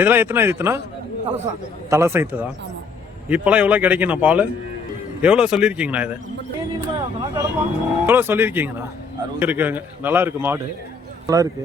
இதெல்லாம் எத்தனை தலசா. தலை சைத்து தான் இப்போலாம் எவ்வளோ கிடைக்குண்ணா பால்? எவ்வளோ சொல்லியிருக்கீங்கண்ணா இது? எவ்வளோ சொல்லியிருக்கீங்கண்ணா? இருக்குங்க. நல்லா இருக்கு மாடு. நல்லா இருக்கு.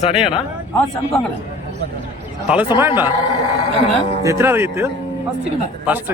சனியாண்ணா? ஆ தலசமா என்ன எத்தனாவது ஈத்து ஃபர்ஸ்ட்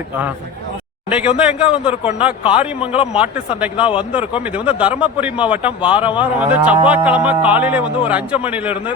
இன்னைக்கு வந்து எங்க வந்திருக்கோம்னா காரியமங்கலம் மாட்டு சந்தைக்கு தான் வந்திருக்கோம். இது வந்து தருமபுரி மாவட்டம். வாரம் வாரம் வந்து செவ்வாய்க்கிழமை காலையிலே வந்து ஒரு அஞ்சு மணில இருந்து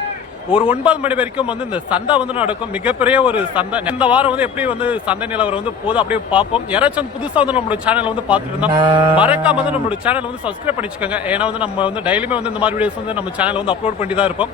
ஒரு ஒன்பது மணி வரைக்கும் வந்து இந்த சந்தை வந்து நடக்கும். மிகப்பெரிய ஒரு சந்தை. இந்த வாரம் வந்து எப்படி வந்து சந்தை நிலவரம் வந்து போதும் அப்படியே பார்ப்போம். யாராச்சும் வந்து புதுசா வந்து நம்மளோட சேனல் வந்து பார்த்துட்டு இருந்தா மறக்காம வந்து நம்மளோட சேனல் வந்து சப்ஸ்கிரைப் பண்ணி வச்சுக்கோங்க ஏன்னா வந்து நம்ம வந்து டெய்லியுமே வந்து இந்த மாதிரி வீடியோஸ் வந்து நம்ம சேனல் வந்து அப்லோட் பண்ணி தான் இருப்போம்.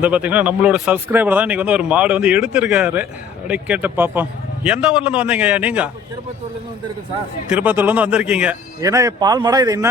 வந்து பாத்தீங்கன்னா நம்மளோட சப்ஸ்கிரைபர் தான் இன்னைக்கு வந்து ஒரு மாடு வந்து எடுத்திருக்காரு. அப்படியே கேட்டு பார்ப்போம். எந்த ஊர்ல இருந்து வந்தீங்க நீங்க? திருப்பத்தூர்லேருந்து வந்திருக்கு சார். திருப்பத்தூர்ல இருந்து வந்திருக்கீங்க. ஏன்னா பால் மாடா இது என்ன?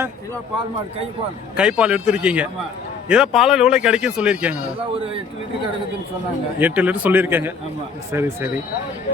பால் மாடு கை பால் கைப்பால் எடுத்திருக்கீங்க. ஆமாம் இதை பால் எவ்வளவு கிடைக்கும் சொல்லியிருக்கீங்க? ஒரு எட்டு லிட்டர் கிடைக்குதுன்னு சொன்னாங்க. எட்டு லிட்டர் சொல்லியிருக்கேங்க. சரி சரி.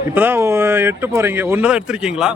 இப்பதான் ஒ- எட்டு போறீங்க. ஒன்று தான் எடுத்திருக்கீங்களா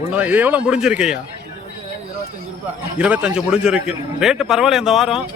ஒன்று தான். இது எவ்வளோ முடிஞ்சிருக்கு ஐயா? இது வந்து இருபத்தஞ்சு முடிஞ்சிருக்கு. ரேட்டு பரவாயில்ல இந்த வாரம்.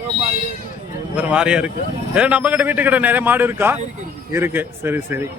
ஒரு வாரியா இருக்கு. ஏன்னா நம்ம கிட்ட வீட்டுக்கிட்ட நிறைய மாடு இருக்கா. இருக்கு. சரி சரி.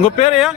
உங்க பேர் ஐயா?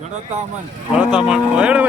கடத்தாமன் வளர்த்தாமான்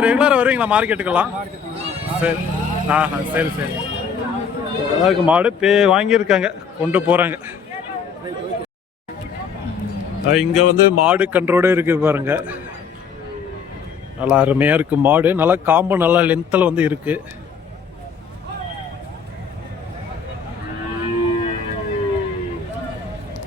ரெகுலராக வருவீங்களா? மார்க்கெட்டுக்கெல்லாம்? சரி. ஆஹா சரி சரி. அதுக்கு மாடு பே வாங்கியிருக்காங்க. கொண்டு போகிறாங்க இங்கே வந்து மாடு கன்றோடு இருக்கு பாருங்க. நல்லா அருமையாக இருக்கு மாடு. நல்லா காம்பு நல்லா லென்த்தில் வந்து இருக்கு.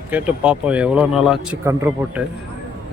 கேட்டு பார்ப்போம் எவ்வளோ நாள் ஆச்சு கன்று போட்டு.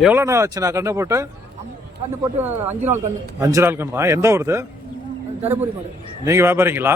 எவ்வளோ நாள் ஆச்சு நான் கன்று போட்டு கண்ணு போட்டு அஞ்சு நாள் கண்ணு. அஞ்சு நாள் தான் எந்த ஊருது? தருமபுரி மாடு. நீங்கள் வியாபாரிங்களா?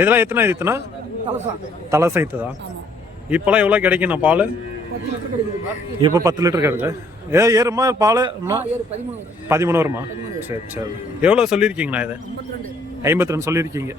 இதெல்லாம் எத்தனை இதுனா தலசா. தலை சைத்து தான் இப்போலாம் எவ்வளோ கிடைக்கும் பால்? இப்போ பத்து லிட்டர் கிடைக்கு ஏ ஏறுமா பால்? பதிமூணு. வரும்? சரி சரி. எவ்வளோ சொல்லியிருக்கீங்கண்ணா இது? ஐம்பத்தி ரெண்டு சொல்லியிருக்கீங்க.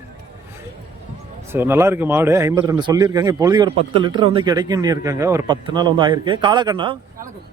ஸோ நல்லா இருக்கு மாடு. ஐம்பத்தி ரெண்டு சொல்லியிருக்காங்க. இப்பொழுது ஒரு பத்து லிட்டர் வந்து கிடைக்குன்னு இருக்காங்க ஒரு பத்து நாள் வந்து ஆயிருக்கு. காலக்கண்ணா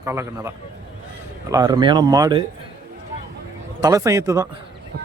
காலக்கண்ணா தான். நல்லா அருமையான மாடு. தலை சைத்து தான்.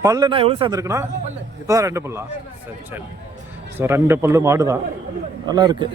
பல்லுனா எவ்வளோ சேர்ந்துருக்குண்ணா இப்போ தான் ரெண்டு பல்லா? சரி சரி. ஸோ ரெண்டு பல்லு மாடு தான். நல்லா இருக்கு.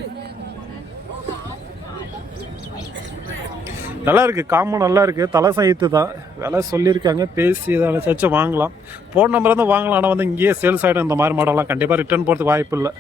நல்லா இருக்குது காம்பு நல்லா இருக்குது தலை சைத்து தான். விலை சொல்லியிருக்காங்க. பேசி இதை அனுசரிச்சு வாங்கலாம். ஃபோன் நம்பர் தான் வாங்கலாம். ஆனால் வந்து இங்கேயே சேல்ஸ் ஆகிடும் இந்த மாதிரி மாடெல்லாம் கண்டிப்பாக ரிட்டர்ன் போகிறதுக்கு வாய்ப்பு இல்லை.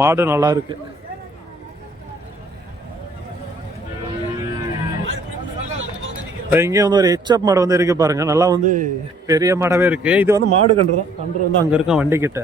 மாடு நல்லா இருக்குது இங்கே வந்து ஒரு ஹெச்அப் மாடு வந்து இருக்குது பாருங்கள் நல்லா வந்து பெரிய மாடாகவே இருக்குது இது வந்து மாடு கன்று தான். கன்று வந்து அங்கே இருக்கான் வண்டிக்கிட்ட.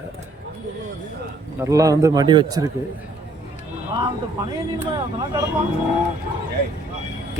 நல்லா வந்து மடி வச்சிருக்கு.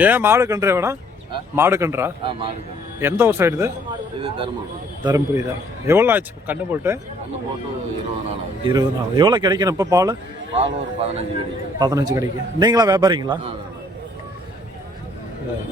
ஏன் மாடு கன்று? வேணாம் மாடு கன்றா. எந்த ஒரு சைடு இது? தருமபுரி. தான் எவ்வளோ ஆச்சு கண்ணு போட்டு? இருபது நாள் எவ்வளோ கிடைக்கணும் இப்போ பால்? பதினஞ்சு கிடைக்கும் நீங்களா வியாபாரிங்களா?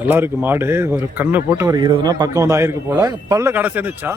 நல்லா இருக்கு மாடு. ஒரு கண்ணு போட்டு ஒரு இருபது நாள் பக்கம் வந்து ஆயிருக்கு போல. பல்லு கடை சேர்ந்துச்சா?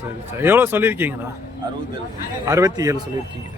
சரி சரி. எவ்வளோ சொல்லியிருக்கீங்கண்ணா? அறுபத்தி ஏழு சொல்லியிருக்கீங்க.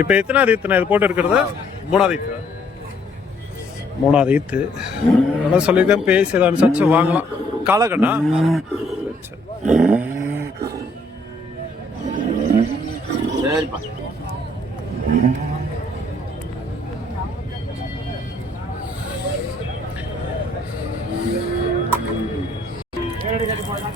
இப்போ எத்தனாவது ஈத்து நான் இது போட்டு இருக்கிறது? மூணாவது. ஈத்து மூணாவது ஈத்து. நல்லா சொல்லியிருக்கேன் பேசி ஏதாவது அனுசரிச்சு வாங்கலாம். காலக்கண்ணா சரி, சரி. சரிப்பா.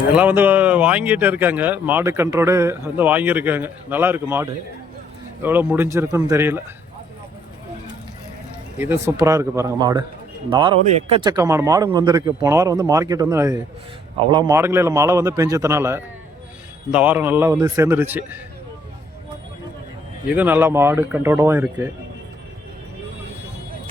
இதெல்லாம் வந்து வாங்கிட்டு இருக்காங்க. மாடு கன்றோடு வந்து வாங்கியிருக்காங்க. நல்லா இருக்கு மாடு. எவ்வளோ முடிஞ்சிருக்குன்னு தெரியல. இது சூப்பராக இருக்கு பாருங்க மாடு. இந்த வாரம் வந்து எக்கச்சக்கமான மாடுங்க வந்திருக்கு. போன வாரம் வந்து மார்க்கெட் வந்து அவ்வளோ மாடுங்களே இல்லை மழை வந்து பெஞ்சதுனால இந்த வாரம் நல்லா வந்து சேர்ந்துருச்சு. இது நல்லா மாடு கன்றோடவும் இருக்கு.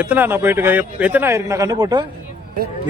எத்தனை நான் போயிட்டு எத்தனை ஆயிருக்கு நான் கண்டு போட்டு?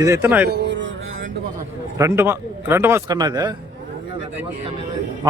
இது எத்தனை ஆயிருக்கு? ரெண்டு மா ரெண்டு மாதம் கண்ணா இது?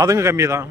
அதுங்க கம்மி தான்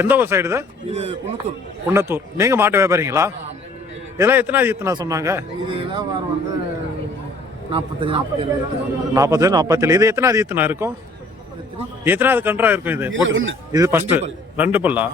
எந்த ஒரு சைடு இது? இது குன்னத்தூர். குன்னத்தூர். நீங்கள் மாட்டு வியாபாரிங்களா? இதெல்லாம் எத்தனை ஈத்துனா சொன்னாங்க? நாற்பத்தஞ்சு நாற்பத்தேழு நாற்பது நாற்பத்தேழு இது எத்தனை ஈத்துனா இருக்கும்? எத்தனாவது கன்றா இருக்கும் இது? போட்டு இது ஃபஸ்ட்டு ரெண்டு பல்லா?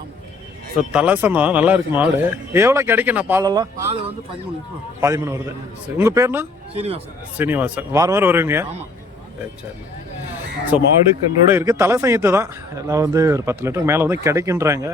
ஸோ தலசம் தான் நல்லா இருக்கு மாடு. எவ்வளோ கிடைக்கும் நான் பாலெல்லாம்? பால் வந்து பதிமூணு வருது. சரி உங்கள் பேர்னா சீனிவாசன். சீனிவாசன். வாரம் வாரம் வருவீங்க? சரி ஸோ மாடு கன்றோட இருக்குது தலை சயத்து தான். எல்லாம் வந்து ஒரு பத்து லிட்டர் மேலே வந்து கிடைக்குன்றாங்க.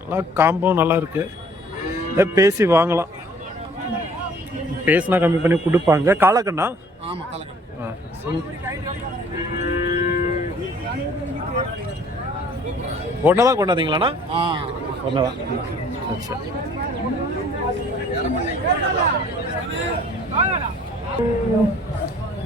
நல்லா காம்பவும் நல்லா இருக்குது பேசி வாங்கலாம். பேசினா கம்மி பண்ணி கொடுப்பாங்க. காலக்கண்ணா? ஆமாம் சரி. சரி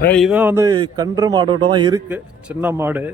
ஏய், இவன் வந்து கன்று மாடோட தான் இருக்கு. சின்ன மாடு.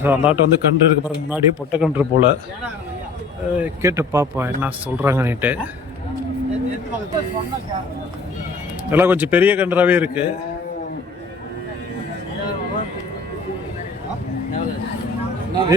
so அந்தாட்ட வந்து கன்று இருக்கு பாருங்க முன்னாடியே பொட்டை கன்று போல. கேட்டு பார்ப்போம் என்ன சொல்றாங்கன்னுட்டு. எல்லாம் கொஞ்சம் பெரிய கன்றாவே இருக்கு.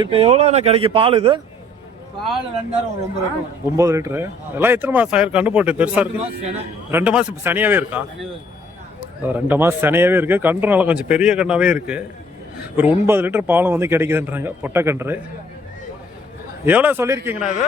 இப்போ எவ்வளோ கிடைக்கும் பால் இது? ஒம்பது லிட்டரு. எல்லாம் எத்தனை மாதம் ஆயிரம் கண்டு போட்டு பெருசாக இருக்கு. ரெண்டு மாதம் இப்போ சனியாகவே இருக்கா? ரெண்டு மாதம் சனியாகவே இருக்கு. கன்று நல்லா கொஞ்சம் பெரிய கண்ணாவே இருக்கு. ஒரு ஒன்பது லிட்டர் பாலும் வந்து கிடைக்குதுன்றாங்க. பொட்டை கன்று. எவ்வளோ சொல்லியிருக்கீங்கண்ணா இது?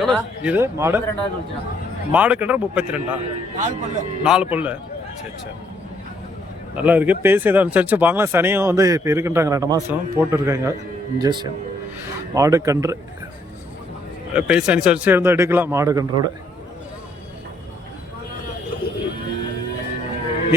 எவ்வளோ? இது மாடு? மாடு கன்று முப்பத்தி ரெண்டா நாலு பல்லு. சரி சரி. நல்லா இருக்கு. பேசி இதை அனுசரித்து வாங்கலாம் சனியும் வந்து இப்போ இருக்குன்றாங்க. ரெண்டு மாதம் போட்டிருக்காங்க. இன்ஜெக்ஷன் மாடு கன்று பேசி அனுசரித்து இருந்து எடுக்கலாம் மாடு கன்றோட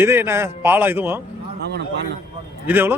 இது என்ன? பாலா இதுவும் இது எவ்வளோ?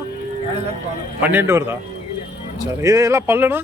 பன்னெண்டு வருதா? சரி இது எல்லாம் பல்லுனா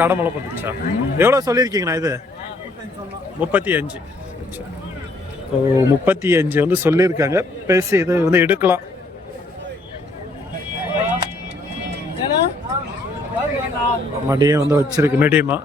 கடமலை பத்துச்சா எவ்வளோ சொல்லியிருக்கீங்கண்ணா இது? முப்பத்தி அஞ்சு. ஸோ ஓ முப்பத்தி அஞ்சு வந்து சொல்லியிருக்காங்க. பேசி இது வந்து எடுக்கலாம். மடியும் வந்து வச்சிருக்கு மீடியமா.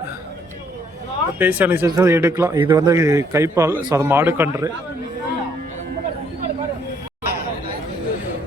பேசி அனுசரிச்சு அதை எடுக்கலாம். இது வந்து கைப்பால் ஸோ அது மாடு கன்று.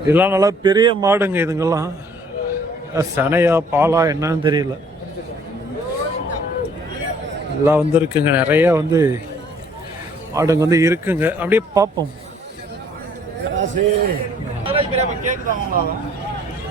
இதெல்லாம் நல்லா பெரிய மாடுங்க இதுங்கெல்லாம். சனையா பாலா என்னன்னு தெரியல. எல்லாம் வந்து இருக்குங்க. நிறைய வந்து மாடுங்க வந்து இருக்குங்க. அப்படியே பார்ப்போம்.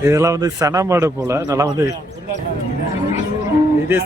இதெல்லாம் வந்து சன மாடு போல. நல்லா வந்து இது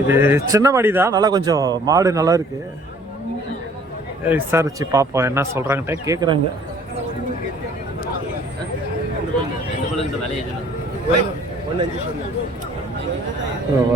இது சின்ன மாடி தான் நல்லா கொஞ்சம் மாடு நல்லா இருக்கு. விசாரிச்சு பார்ப்போம். என்ன சொல்றாங்கட்ட கேட்குறாங்க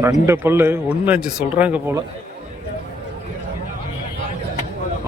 ரெண்டு பல்லு ஒன்று அஞ்சு சொல்கிறாங்க போல.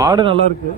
ஆடு நல்லா இருக்கு.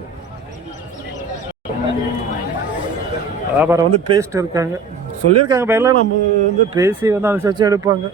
வியாபாரம் வந்து பேசிட்டு இருக்காங்க. சொல்லியிருக்காங்க பையெல்லாம் நம்ம வந்து பேசி வந்து அனுசரிச்சு எடுப்பாங்க.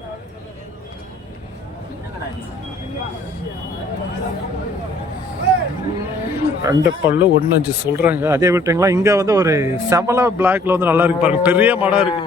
ரெண்டு பல்லு ஒன்று அஞ்சு சொல்கிறாங்க அதே விட்டுங்களா இங்கே வந்து ஒரு செமலா பிளாக்ல வந்து நல்லா இருக்கு பாருங்க. பெரிய மடம் இருக்கு.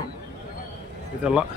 இதெல்லாம்.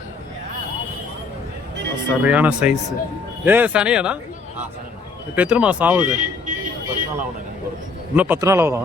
சரியான சைஸு ஏ சனியாண்ணா இப்போ எத்தனை மாதம் ஆகுது? இன்னும் பத்து நாள் ஆகுதா?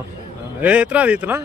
ஏ எத்தனாவது ஈத்துனா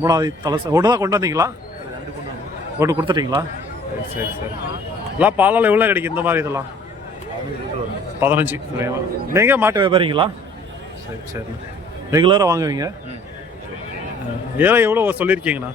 மூணாவது. தலை ஒன்று தான் கொண்டு வந்தீங்களா? ஒன்று கொடுத்துட்டீங்களா? சரி சரி சரி. எல்லாம் பாலால் எவ்வளோ கிடைக்கும் இந்த மாதிரி இதெல்லாம்? பதினஞ்சு நீங்கள் மாட்டு வியாபாரிங்களா? சரி சரி. ரெகுலராக வாங்குவீங்க? ஏழை எவ்வளோ சொல்லியிருக்கீங்கண்ணா?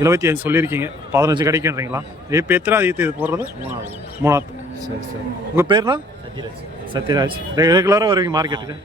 எழுபத்தி அஞ்சு சொல்லியிருக்கீங்க. பதினஞ்சு கிடைக்குன்றீங்களா? இப்போ எத்தனை ஈத்து இது போடுறது? மூணாவது. மூணாவது. சரி சரி. உங்கள் பேர்னா சத்யராஜ். ரெகுலராக வருவீங்க மார்க்கெட்டுக்கு?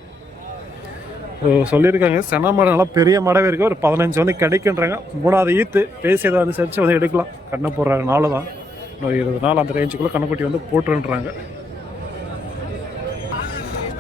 சொல்லியிருக்காங்க. சென மாடு நல்லா பெரிய மாடவே இருக்குது ஒரு பதினஞ்சு வந்து கிடைக்குன்றாங்க. மூணாவது ஈத்து பேசி எதாவது அனுசரித்து வந்து எடுக்கலாம். கண்ணை போடுறாங்க நாலு தான் இன்னும் இருபது நாள் அந்த ரேஞ்சுக்குள்ளே கண்ணுக்குட்டி வந்து போட்டுருன்றாங்க.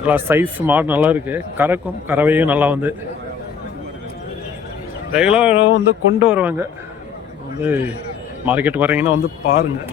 நல்லா சைஸ் மாடு நல்லா இருக்குது கறக்கும் கறவையும் நல்லா வந்து ரெகுலராக வந்து கொண்டு வருவாங்க. வந்து மார்க்கெட் வரீங்கன்னா வந்து பாருங்கள்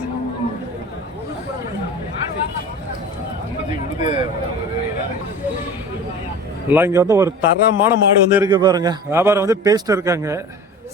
எல்லாம் இங்கே வந்து ஒரு தரமான மாடு வந்து இருக்கு பாருங்க. வியாபாரம் வந்து பேஸ்ட் இருக்காங்க.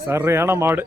சரியான மாடு.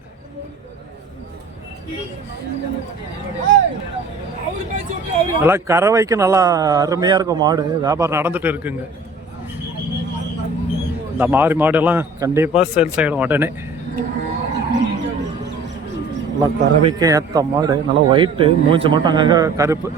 நல்லா கறவைக்கு நல்லா அருமையாக இருக்கும் மாடு. வியாபாரம் நடந்துட்டு இருக்குங்க. இந்த மாதிரி மாடெல்லாம் கண்டிப்பாக சேல்ஸ் ஆகிடும் உடனே. நல்லா கறவைக்கும் ஏற்ற மாடு. நல்லா ஒயிட்டு மூஞ்சி மட்டும் அங்கங்கே கருப்பு.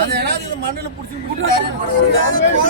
அது ஏதாவது இது மண்ணில் பிடிச்சி பிடிச்சி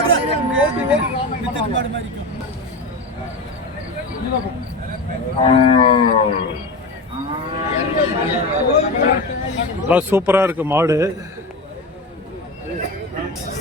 நல்லா சூப்பரா இருக்கு மாடு.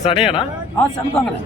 சனியாண்ணா? ஆ சனிப்பாங்கண்ணே.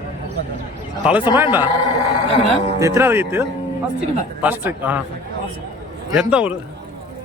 தலசமா என்ன எத்தனாவது ஈத்து? ஃபர்ஸ்ட் ஆ. எந்த ஊர்?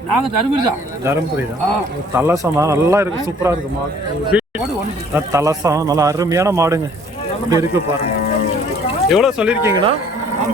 நாங்கள் தருமபுரி தான். தருமபுரி தான். தலசமா நல்லா இருக்கு சூப்பரா இருக்கு மாடு. தலசம் நல்லா அருமையான மாடுங்க. இப்படி இருக்கு பாருங்க. எவ்வளோ சொல்லியிருக்கீங்கண்ணா?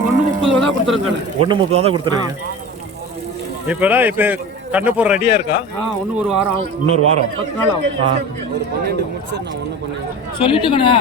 ஒன்று முப்பது தான் கொடுத்துருக்கேன் ஒன்று முப்பது தான் கொடுத்துருவீங்க இப்போடா இப்போ கண்ணு போட ரெடியாக இருக்கா? ஆ ஒன்று ஒரு வாரம் ஆகும். இன்னொரு வாரம். பத்து நாள் ஆகும். ஆ. சொல்லிட்டுங்கண்ணே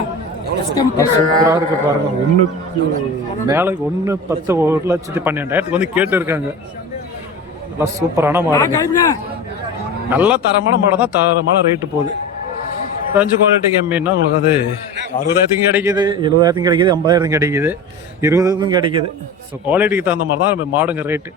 எஸ்கேம் சூப்பராக இருக்கு பாருங்க. ஒன்றுக்கு மேலே ஒன்று பத்து ஒரு லட்சத்தி பன்னெண்டாயிரத்துக்கு வந்து கேட்டு இருக்காங்க. நல்லா சூப்பரான மாடுங்க. கைப்ண்ணே நல்ல தரமான மாடு தான் தரமான ரேட்டு போகுது. அஞ்சு குவாலிட்டி கம்மின்னா உங்களுக்கு அது அறுபதாயிரத்துக்கும் கிடைக்குது எழுபதாயிரத்துக்கும் கிடைக்குது ஐம்பதாயிரத்துக்கும் கிடைக்குது இருபதுக்கும் கிடைக்குது. ஸோ குவாலிட்டிக்கு தகுந்த மாதிரி தான் நம்ம மாடுங்க ரேட்டு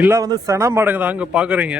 இல்லை வந்து சென மாடுங்க தான் அங்கே பார்க்குறீங்க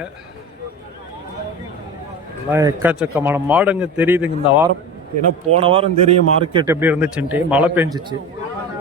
எல்லாம் எக்கச்சக்கமான மாடுங்க தெரியுதுங்க இந்த வாரம். ஏன்னா போன வாரம் தெரியும் மார்க்கெட் எப்படி இருந்துச்சுன்ட்டு மழை பெஞ்சிச்சு.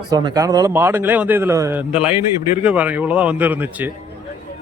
ஸோ அந்த காரணத்தால் மாடுங்களே வந்து இதில் இந்த லைன் இப்படி இருக்கு பாருங்க இவ்வளோ தான் வந்து இருந்துச்சு.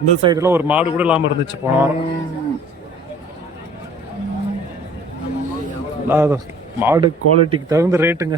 இந்த சைடில் ஒரு மாடு கூட இல்லாமல் இருந்துச்சு போன வாரம். நல்லா அது மாடு குவாலிட்டிக்கு தகுந்த ரேட்டுங்க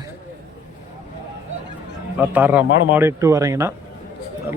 நல்லா தரமான மாடு இட்டு வரீங்கன்னா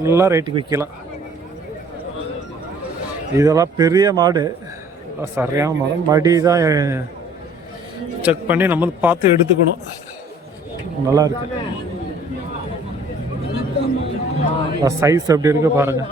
நல்லா ரேட்டுக்கு விற்கலாம் இதெல்லாம் பெரிய மாடு. சரியான மாடு. மடி தான் செக் பண்ணி நம்ம பார்த்து எடுத்துக்கணும். நல்லா இருக்கு. சைஸ் எப்படி இருக்கு பாருங்க.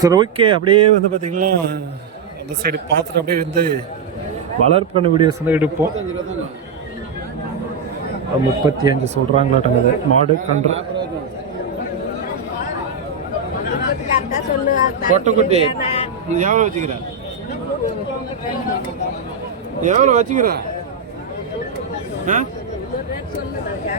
சரி ஓகே அப்படியே வந்து பார்த்தீங்கன்னா அந்த சைடு பார்த்துட்டு அப்படியே வந்து வளர்ப்பான வீடியோஸ் வந்து எடுப்போம். முப்பத்தி அஞ்சு சொல்கிறாங்களாட்டங்குது மாடு கன்று. கொட்டைக்குட்டி நீ எவ்வளோ வச்சுக்கிற? எவ்வளோ வச்சுக்கிற? ஆ?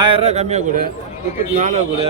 ஆயிரம் ரூபா கம்மியாக கொடு. முப்பத்தி நாலு கொடு.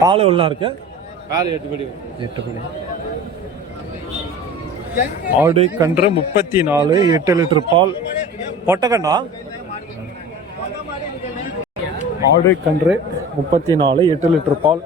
பால் எவ்வளோ இருக்கு? கால் எட்டு படி. எட்டு படி. ஆடு கன்று முப்பத்தி நாலு எட்டு லிட்டர் பால். பொட்டக்கண்ணா? ஆடு கன்று முப்பத்தி நாலு எட்டு லிட்டர் பால்.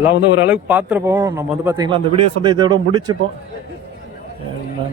எல்லாம் வந்து ஓரளவுக்கு பார்த்துருப்போம். நம்ம வந்து பார்த்தீங்களா அந்த வீடியோஸ் வந்து இதோட முடிச்சுப்போம்.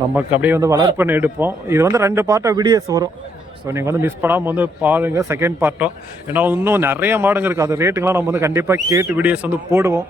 நமக்கு அப்படியே வந்து வளர்ப்பனை எடுப்போம். இது வந்து ரெண்டு பார்ட்டாக வீடியோஸ் வரும். ஸோ நீங்கள் வந்து மிஸ் பண்ணாமல் வந்து பாருங்கள் செகண்ட் பார்ட்டும் ஏன்னா இன்னும் நிறைய மாடுங்க இருக்குது அது ரேட்டுங்களாம் நம்ம வந்து கண்டிப்பாக கேட்டு வீடியோஸ் வந்து போடுவோம்.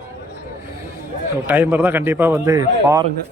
ஸோ டைம் இருந்தால் கண்டிப்பாக வந்து பாருங்கள்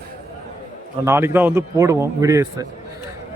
நாளைக்கு தான் வந்து போடுவோம் videos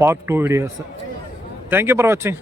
part two videos thank you for வாட்சிங்